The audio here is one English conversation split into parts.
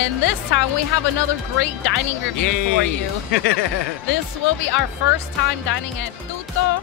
and this time we have another great dining review Yay. for you. this will be our first time dining at Tutto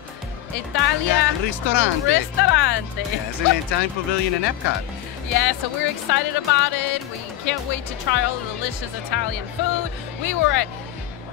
Italia Yeah, ristorante. Ristorante. An Italian pavilion in Epcot. Yeah, so we're excited about it. We can't wait to try all the delicious Italian food. We were at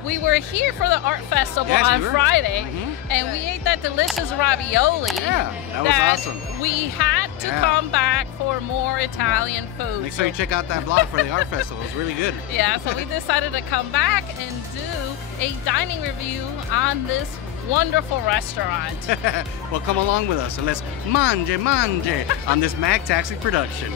we were here for the art festival Yes, on we. Friday Mhm. and we ate that delicious ravioli. Yeah, that was awesome. We had to Yeah. come back for more Italian food. Make sure you check out that blog for the art festival. It's really good. Yeah, so we decided to come back and do a dining review on this wonderful restaurant. well, come along with us and let's mange, mange on this Magtastic production.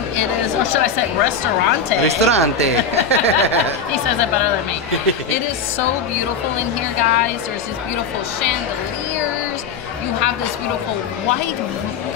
Restaurant. It is, or should I say restaurante? Ristorante. he says it better than me. it is so beautiful in here, guys. There's these beautiful chandeliers. You have this beautiful white,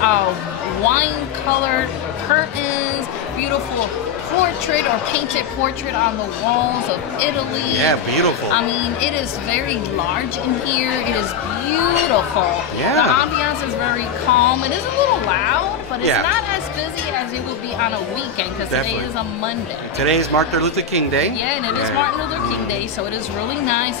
uh, wine-colored curtains. Beautiful portrait or painted portrait on the walls of Italy. yeah, beautiful. I mean, it is very large in here. It is beautiful. Yeah. The ambiance is very calm. It is a little loud, but it's Yeah. not as busy as it would be on a weekend because today is a Monday. Today is Martin Luther King Day. Yeah, and it is Yeah. Martin Luther King Day, so it is really nice.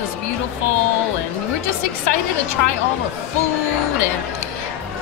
It's beautiful, and we're just excited to try all the food and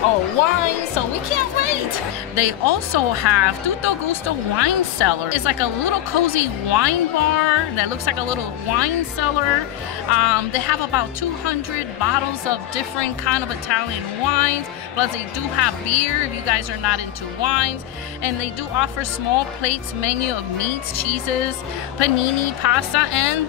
all wine, so we can't wait. They also have Tutto Gusto Wine Cellar. It's like a little cozy wine bar that looks like a little wine cellar. Um, they have about 200 bottles of different kind of Italian wines. Plus, they do have beer if you guys are not into wines. And they do offer small plates menu of meats, cheeses, panini, pasta, and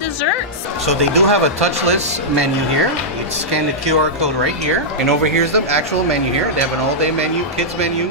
desserts. So they do have a touchless menu here. You scan the QR code right here. And over here's the actual menu here. They have an all-day menu, kids menu,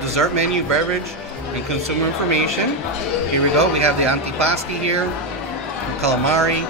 dessert menu, beverage, and consumer information. Here we go. We have the antipasti here, calamari,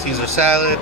Caesar salad.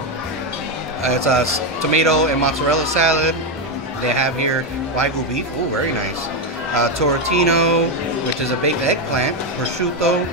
Uh, it's a tomato and mozzarella salad. They have here wagyu beef. Oh, very nice. Uh, tortino, which is a baked eggplant. Prosciutto.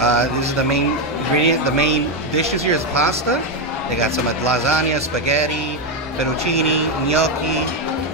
Uh, this is the main ingredient. The main dishes here is pasta. They got some lasagna, spaghetti, fettuccine, gnocchi,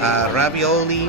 uh, ravioli.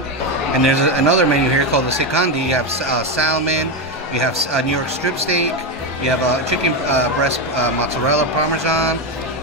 And there's another menu here called the secondi. You have uh, salmon. You have uh, New York strip steak. You have a chicken uh, breast uh, mozzarella parmesan.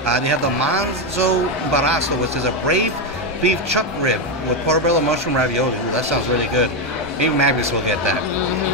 Uh, you have the manzo brasato, which is a brave beef chuck rib with portobello mushroom ravioli. Ooh, that sounds really good. Maybe Magnus will get that.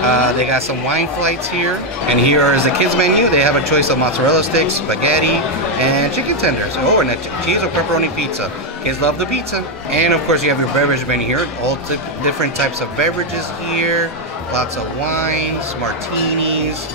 Uh, they got some wine flights here. And here is the kids menu. They have a choice of mozzarella sticks, spaghetti, and chicken tenders. Oh, and a ch- cheese or pepperoni pizza. Kids love the pizza. And of course, you have your beverage menu here. All different types of beverages here. Lots of wines, martinis,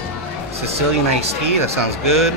Sicilian iced tea. That sounds good.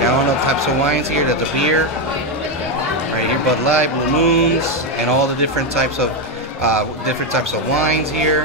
Got all the types of wines here. that's a beer. Right here, Bud Light, Blue Moons, and all the different types of uh, different types of wines here.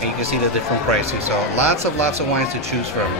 And you can see the different pricing. So lots of lots of wines to choose from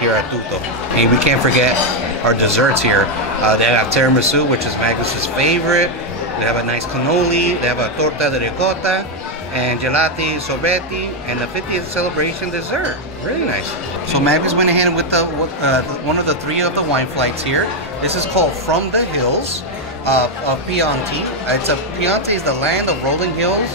here at Tutto. And we can't forget our desserts here. Uh, they have tiramisu, which is Magnus's favorite. They have a nice cannoli. They have a torta de ricotta and gelati sorbetti and the 50th celebration dessert. Really nice. So Magnus went ahead with the with, uh, one of the three of the wine flights here. This is called From the Hills uh, of Pianti. It's a Pianti is the land of rolling hills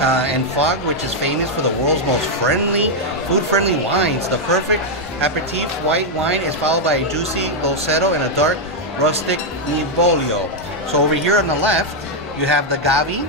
uh, and fog, which is famous for the world's most friendly, food-friendly wines. The perfect aperitif white wine is followed by a juicy dolcetto and a dark rustic Nebbiolo. So over here on the left, you have the Gavi,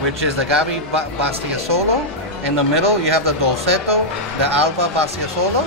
which is the Gavi ba- Batasiolo. In the middle, you have the Dolcetto, the Alba Batasiolo.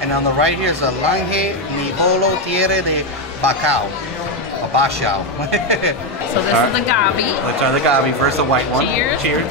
And on the right here is the Langhe Nebbiolo Tierra de Bacau. A Bacao. So this is the Gavi. Let's try the Gavi first, the white one. Cheers. Cheers.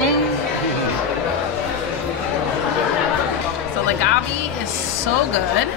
So the Gavi is so good.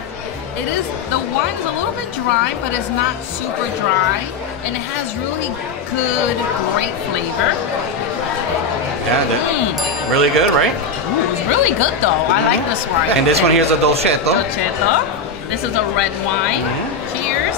It is, the wine is a little bit dry, but it's not super dry. And it has really good, great flavor. Mm. really good, right? It was really good though. Mm -hmm. I like this one. And this one here is a dolcetto. Dolcetto. This is a red wine. Mm -hmm. Cheers.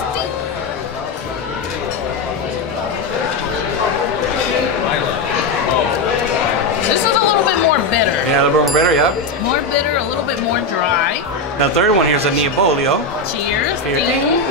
This is a little bit more bitter. Yeah, a little bit more bitter, yep. Yeah. More bitter, a little bit more dry. The third one here is a Nebbiolo. Cheers. Cheers.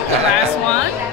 The last one.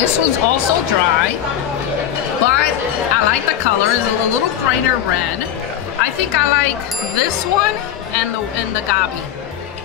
This one's also dry, but I like the color. It's a little brighter red. I think I like this one and the and the Gavi.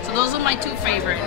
So those are my two favorite.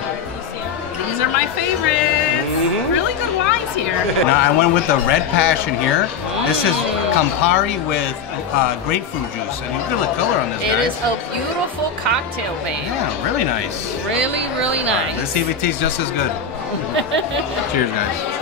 These are my favorites. Mm-hmm. Really good wines here. Now I went with the red passion here. This is Campari with uh, grapefruit juice, and look at the color on this, It guys. is a beautiful cocktail, babe. Yeah, really nice. Really, really nice. Let's see if it tastes just as good. Cheers, guys.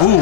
Ooh,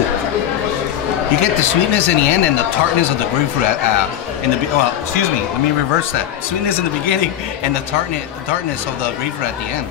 you get the sweetness in the end and the tartness of the grapefruit. Uh, in the well, excuse me, let me reverse that. Sweetness in the beginning and the tartness, tartness of the grapefruit at the end.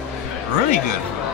Really good.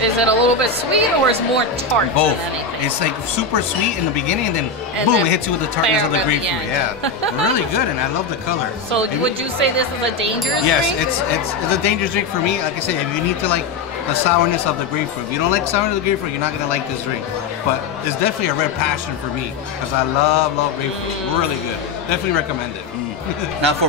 Is it a little bit sweet or is more tart Both. than anything? It's like super sweet in the beginning, and then And boom, then it hits you with the tartness of the bam at the grapefruit. Yeah, really good, and I love the color. So Maybe- would you say this is a dangerous Yes, drink? it's it's it's a dangerous drink for me. Like I say, if you need to like the sourness of the grapefruit, if you don't like the sourness of the grapefruit, you're not gonna like this drink. But it's definitely a red passion for me because I love love grapefruit. Really good. Definitely recommend it. Mm. now for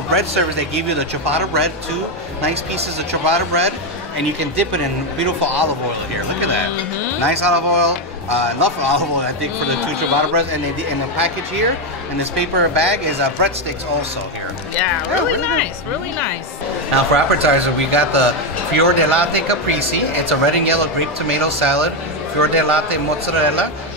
bread service, they give you the ciabatta bread, two nice pieces of ciabatta bread, and you can dip it in beautiful olive oil here. Look at that, nice olive oil. Uh, enough olive oil, I think, for the two ciabatta breads, and they in the package here, in this paper bag, is uh, breadsticks also here. yeah, really really good. nice, really nice. Now for appetizer, we got the Fior de Latte Caprese. It's a red and yellow grape tomato salad, Fior de Latte mozzarella,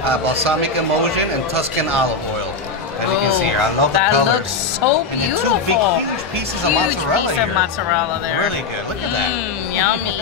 uh, balsamic emulsion, and Tuscan olive oil. As you can see here, I love the that colors. looks so And the two beautiful. big, huge pieces of Huge mozzarella piece here. of mozzarella there. Really good. Look at that. Mmm, yummy.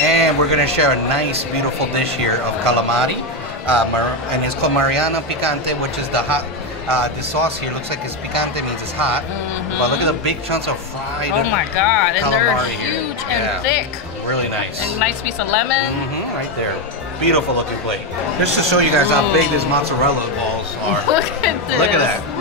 And we're gonna share a nice, beautiful dish here of calamari, uh, and it's called Mariana Picante, which is the hot. Uh, the sauce here looks like it's picante, means it's hot. But look at the big chunks of fried. oh my god, and they're calamari here. huge Yeah. and thick. Really nice. And nice piece of lemon. hmm right there. Beautiful looking plate. Just to show you guys how big these mozzarella balls are. Look.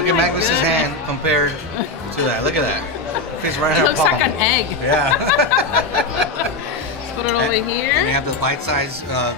Look at that. Look at my Magnus's goodness. hand compared to that. Look at that. Fits right in It her looks palm. like an egg. Yeah. Let's put it over And we have the bite-sized uh,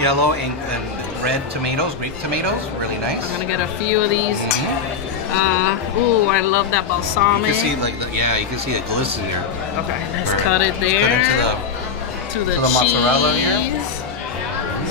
yellow and, and red tomatoes, grape tomatoes. Really nice. I'm gonna get a few of these. Mhm. Uh, ooh, I love that balsamic. You can see like the, yeah, you can see it glisten here. Okay, let's Alright. cut it there. Cut there. into the to the, to the mozzarella here.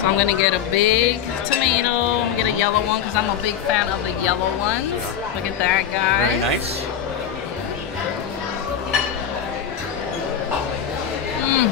So I'm gonna get a big tomato, I'm gonna get a yellow one because I'm a big fan of the yellow ones. Look at that, guys. very nice. Mm.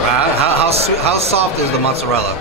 Wow, how, how, how soft is the mozzarella?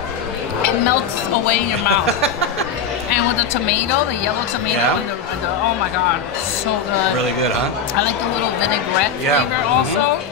It melts away in your mouth. and with the tomato, the yellow tomato, Yeah. and, the, and the oh my god, so good. Really good, huh? I like the little vinaigrette Yeah. flavor Mhm. also.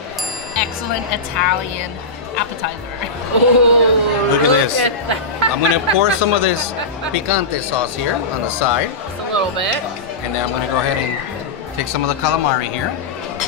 Excellent Italian appetizer. Oh, Look at this. that. I'm gonna pour some of this picante sauce here on the side, Just a little bit. and then I'm gonna go ahead and take some of the calamari here,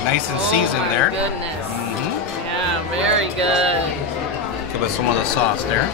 nice and oh seasoned my there. goodness. hmm Yeah, very good. Give us some of the sauce there.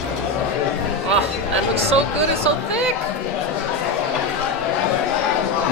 Oh, that looks so good. It's so thick.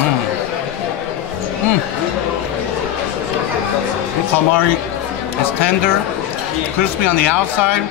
Mhm. Mhm. The calamari is tender, crispy on the outside,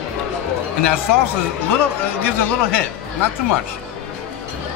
and that sauce is a little uh, gives it a little hit, not too much,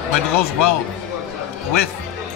but it goes well with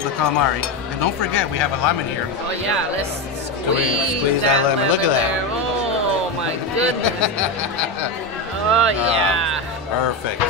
the calamari. And don't forget, we have a lemon here. Oh yeah, let's squeeze, squeeze that lemon. Look at that. there. Oh my goodness. oh yeah. Perfect.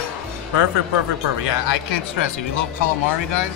Perfect, perfect, perfect. Yeah, I can't stress. If you love calamari, guys,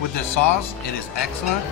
with this sauce, it is excellent.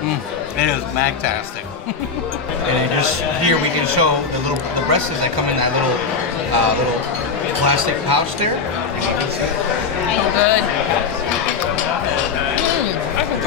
Mm, it is magtastic. And it just here we can show the little the breasts that come in that little uh, little plastic pouch there. And can see- So good. Mmm, I can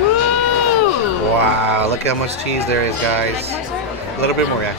Woo! Wow, look how much cheese there is, guys. A little bit more, yeah.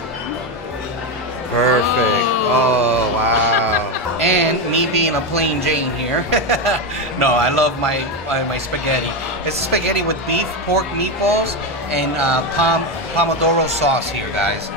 Perfect. Oh, wow. And me being a plain Jane here. no, I love my, my my spaghetti. It's spaghetti with beef, pork, meatballs, and uh, pom pomodoro sauce here, guys.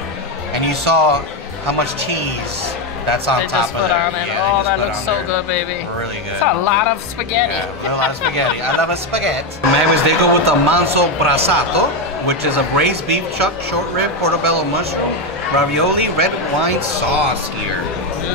And you saw how much cheese that's on They top just of put that. on it. Yeah, oh, just that put looks on so there. good, baby. Really good. It's a lot of spaghetti. Yeah, a lot of spaghetti. I love a spaghetti. Magnus, they go with the manzo brasato, which is a braised beef chuck, short rib, portobello mushroom, ravioli red wine sauce here.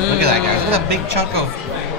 Look at that, guys. Look at that big chunk of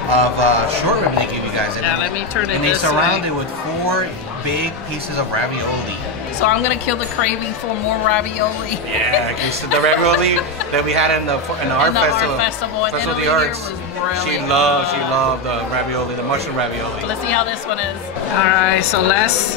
of uh, short rib they give you guys. Yeah, let me turn it And they this surround way. it with four big pieces of ravioli. So I'm gonna kill the craving for more ravioli. Yeah, because the ravioli that we had in the in the art In the art festival, festival in Festival of the Italy here Arts. was she loved, she loved the ravioli, the mushroom ravioli. Let's see how this one is. All right, so let's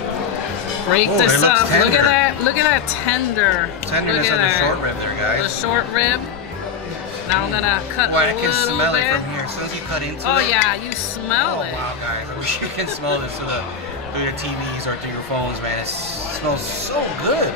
break Oh, this up. Look at that. Look at that tender. Tenderness Look of the that. short rib there, guys. The short rib. Now I'm gonna cut Boy, I a can little smell bit. it from here. As soon as you cut into Oh it. yeah, you smell Oh it. wow, guys! I wish you can smell this through the through your TVs or through your phones, man. It smells so good.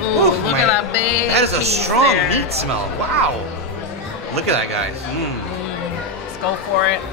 Ooh, Oof, look man. at that big. That is a strong there. meat smell. Wow. Look at that, guys. Mm. Let's go for it.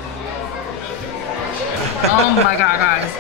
oh my god, guys.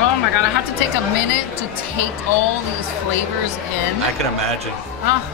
Oh my god, I have to take a minute to take all these flavors in. I can imagine. Ah,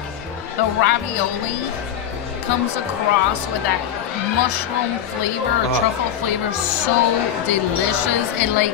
the ravioli comes across with that mushroom flavor, Oh. truffle flavor, so delicious. It like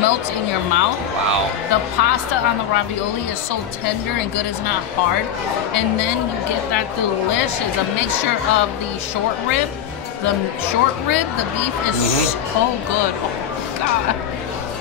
melts in your mouth. Wow. The pasta on the ravioli is so tender and good, it's not hard. And then you get that delicious, a mixture of the short rib. The short rib, the beef is Mm-hmm. so good. Oh my God.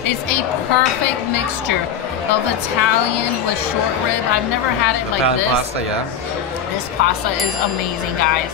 It's a perfect mixture of Italian with short rib. I've never had it like Italian this. pasta, yeah. This pasta is amazing, guys.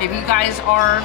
If you guys are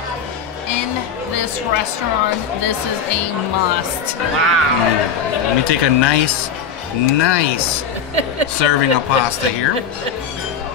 in this restaurant, this is a must. Wow. Let me take a nice, nice serving of pasta here.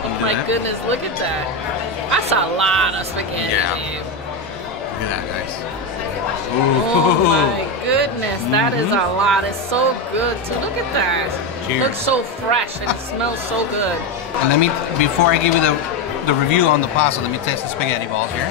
Oh my that. goodness, look at that. That's a lot of spaghetti. Yeah. Look at that, guys. Oh goodness, that is Mm-hmm. a lot. It's so good too. Look at that. Cheers. Looks so fresh and it smells so good. And let me, before I give you the, the review on the pasta, let me taste the spaghetti balls here.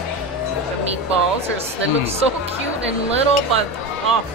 The meatballs are they Mm. look so cute and little, but oh,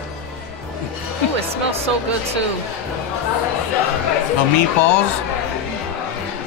Ooh, it smells so good too. The meatballs,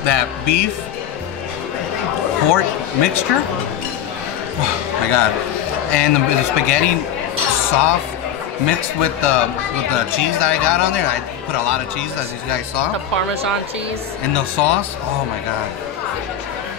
that beef, pork mixture. Oh my god. And the, the spaghetti soft mixed with the with the cheese that I got on there. I put a lot of cheese as you guys saw. The Parmesan cheese. And the sauce, oh my god.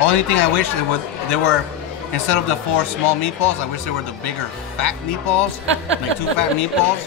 Only thing I wish it would they were instead of the four small meatballs, I wish they were the bigger fat meatballs, like two fat meatballs.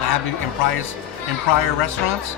I have in prior in prior restaurants,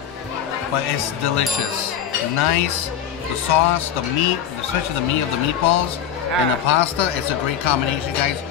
but it's delicious, nice. The sauce, the meat, especially the meat of the meatballs, and the pasta. It's a great combination, guys.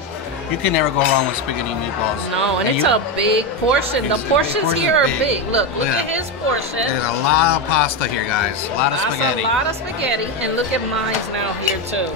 You can never go wrong with spaghetti meatballs. No, and, it's you- a big portion. The portions portion's here are big. big. Look, look Yeah. at his portion. There's a lot of pasta here, guys. A lot of That's spaghetti. a lot of spaghetti, and look at mine's now here too.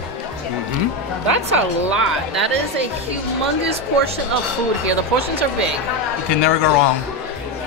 Mm -hmm. That's a lot. That is a humongous portion of food here. The portions are big. You can never go wrong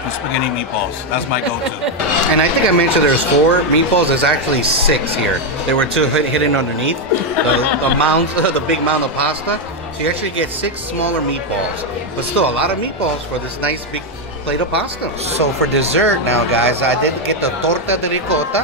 with spaghetti meatballs. That's my go-to. and I think I mentioned there's four meatballs. There's actually six here. There were two hidden underneath the, the mound, the big mound of pasta. So you actually get six smaller meatballs, but still a lot of meatballs for this nice big plate of pasta. So for dessert now, guys, I did get the torta de ricotta,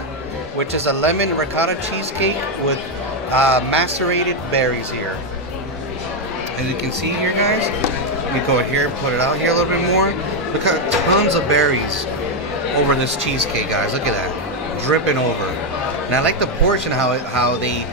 which is a lemon ricotta cheesecake with uh, macerated berries here. As you can see here, guys, we go here and put it out here a little bit more. Look at tons of berries over this cheesecake, guys. Look at that, dripping over. And I like the portion how it, how the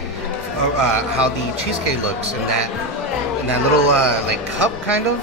uh, uh, how the cheesecake looks in that in that little uh, like cup kind of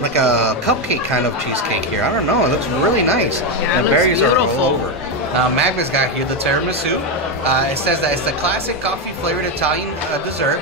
like a cupcake kind of cheesecake here. I don't know. It looks really nice. Yeah, it the looks berries are all over. Now Magna's got here the tiramisu. Uh, it says that it's the classic coffee flavored Italian uh, dessert,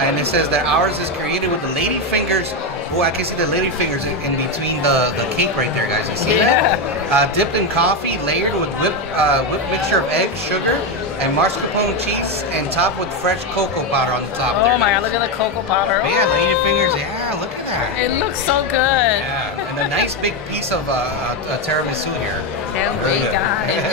and it says that ours is created with the lady fingers. Oh, I can see the lady fingers in, in between the, the cake right there, guys. You see that? Uh, dipped in coffee, layered with whipped uh, whipped mixture of eggs, sugar, and mascarpone cheese, and topped with fresh cocoa powder on the top. Oh there. my god, look at the cocoa powder. But yeah, Oh, lady fingers. Yeah, look at that. It looks so good. Yeah, and a nice big piece of uh, uh, tiramisu here. Can't Very wait, good. guys.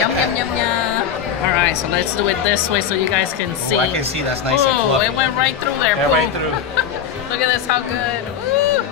yum, yum, yum, yum. All right, so let's do it this way so you guys can see. Oh, I can see that's nice and Oh, fluffy. it went right through there. Yeah, right through. Look at this, how good. Woo.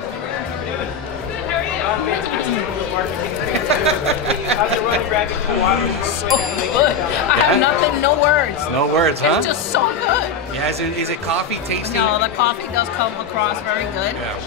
So good. I have nothing, no words. No words, huh? It's just so good. Yeah, is it, is it coffee tasty? No, the coffee does come across very good. Yeah.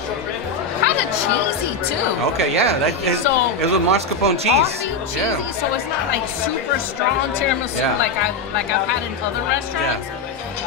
Kind of cheesy too. Okay, yeah, that is. So- it was with mascarpone cheese. Coffee, cheesy, Yeah. so it's not like super strong tiramisu Yeah. like I like I've had in other restaurants.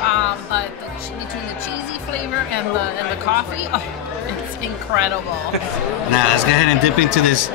Um, but the, between the cheesy flavor and the and the coffee, oh, it's incredible. Now let's go ahead and dip into this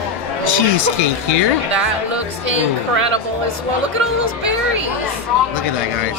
cheesecake here. that looks incredible as well. Look at all those berries. Look at that, guys.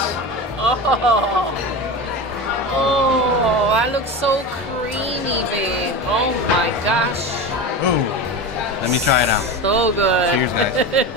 Oh, oh, that looks so creamy, babe. Oh my gosh, Ooh. Let me try it out. so good. Cheers, guys.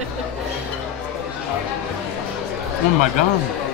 Oh my god.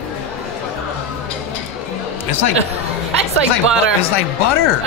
It's like That's like, it's like butter. bu- it's like butter.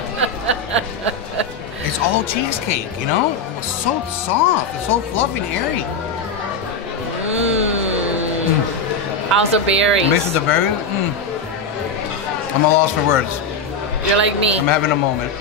it's all cheesecake, you know? It's so soft. It's so fluffy and airy. Mmm. How's the berries? Mixed with the berry. Mm. I'm a loss for words. You're like me. I'm having a moment.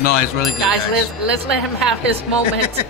no, it's really good, Guys, guys. let's let's let him have his moment.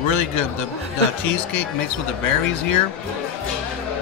really good. The, the cheesecake mixed with the berries here.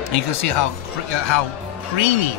And you can see how cre- how creamy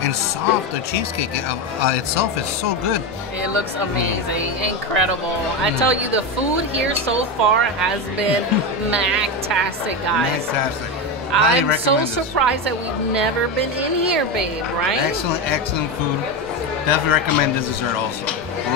and soft the cheesecake uh, uh, itself is. So good. it looks amazing, incredible. I tell you, the food here so far has been magtastic, guys. Fantastic. Highly I'm so this. surprised that we've never been in here, babe. Right? Excellent, excellent food. Definitely recommend this dessert also.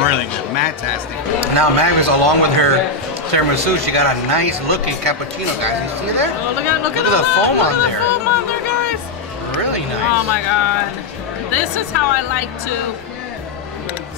Really good. Fantastic. Now Magnus, along with her tiramisu, she got a nice looking cappuccino, guys. You see that? Oh, look at look, Look at at the foam look on at the there. foam on there, guys. Really nice. Oh my god. This is how I like to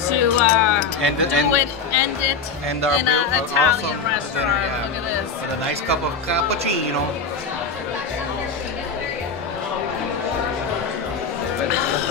to uh, And- do and- it, end it And in an uh, Italian restaurant. yeah, Look at this. With a nice cup of cappuccino.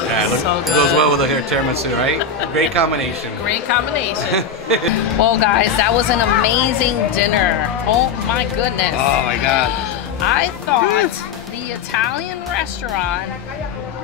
Yeah, look, So goes well with the hair tiramisu, right? Great combination. Great combination. well, guys, that was an amazing dinner. Oh my goodness. Oh my god. I thought the Italian restaurant,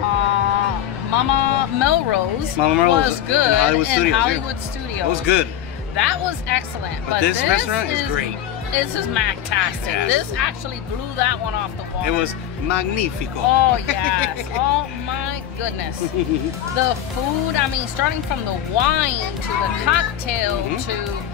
uh, Mama Melrose, Mama Melrose was in good Hollywood in Studios, yeah. Hollywood Studios. It was good. That was excellent. But, this restaurant is great. This is magtastic. Yes. This actually blew that one off the wall. It was magnifico. Oh yes! Oh my goodness! the food. I mean, starting from the wine to the cocktail to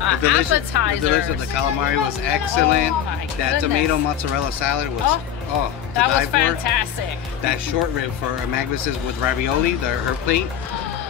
uh, The delicious, appetizers. the delicious, the calamari was excellent. Oh, that goodness. tomato mozzarella salad was Oh, oh, That was for. fantastic. That short rib for Magnus's with ravioli, the, her plate.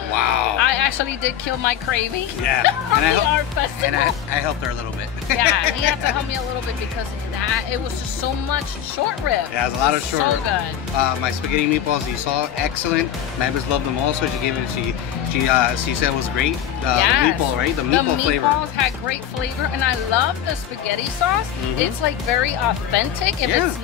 Wow. I actually did kill my craving. yeah. And I, the hel- art festival. and I, I helped her a little bit. yeah, he had to help me a little bit because that it was just so much short rib. Yeah, it was a lot of short. rib. So rib. good. Uh, my spaghetti meatballs you saw excellent. Magnus loved them also. She gave it. She she uh, she said it was great. Uh, Yes. The meatball, right? The meatball the flavor. The meatballs had great flavor, and I love the spaghetti sauce. It's like very authentic. If. Yeah, it's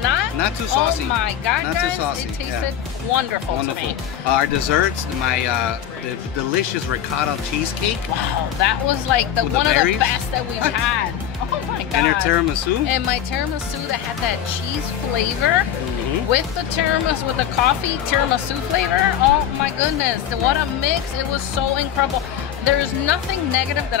not, not too saucy. Oh my god, Not too guys, saucy, it yeah. tasted wonderful, Wonderful. to me. Uh, our desserts, my uh, the delicious ricotta cheesecake Wow, that was like the With the one of the best that we've had. Oh my god. and her tiramisu. And my tiramisu that had that cheese flavor Mm-hmm. with the tiramisu, with the coffee tiramisu flavor. Oh my goodness, what a mix. It was so incredible. There's nothing negative that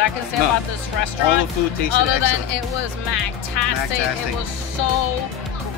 I can say No. about this restaurant. All the food tasted Other excellent. than it was magtastic. Magtastic. It was so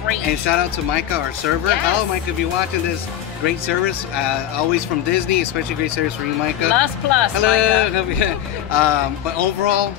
great. And shout out to Micah, our server. Yes. Hello, Micah, if you're watching this. Great service, uh, always from Disney, especially great service for you, Micah. plus plus. Micah. Hello. um, but overall,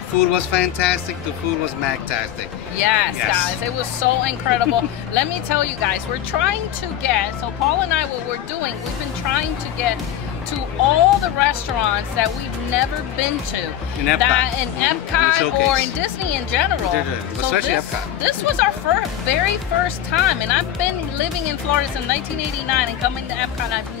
food was fantastic. The food was magtastic. Yes, Yes. guys, it was so incredible. Let me tell you guys, we're trying to get, so Paul and I, what we're doing, we've been trying to get to all the restaurants that we've never been to. In Epcot. That in. Epcot In or in Disney in general. Yeah, So especially this, Epcot. This was our first, very first time, and I've been living in Florida since 1989 and coming to Epcot, I've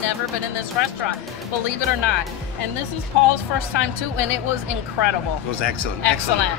never been in this restaurant, believe it or not. And this is Paul's first time too, and it was incredible. It was excellent. Excellent.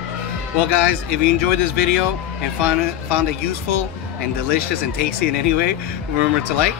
Well, guys, if you enjoyed this video and found it, found it useful and delicious and tasty in any way, remember to like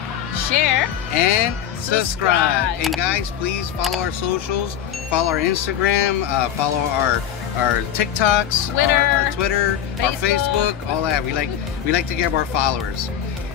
Share. and subscribe. And guys, please follow our socials, follow our Instagram, uh, follow our our TikToks, Twitter, our, our Twitter, our Facebook. Facebook, all that. We like we like to get our followers.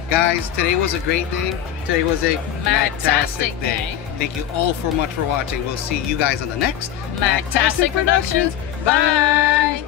Guys, today was a great day. Today was a fantastic magtastic day. Thank you all so much for watching. We'll see you guys on the next Magtastic Productions. Bye.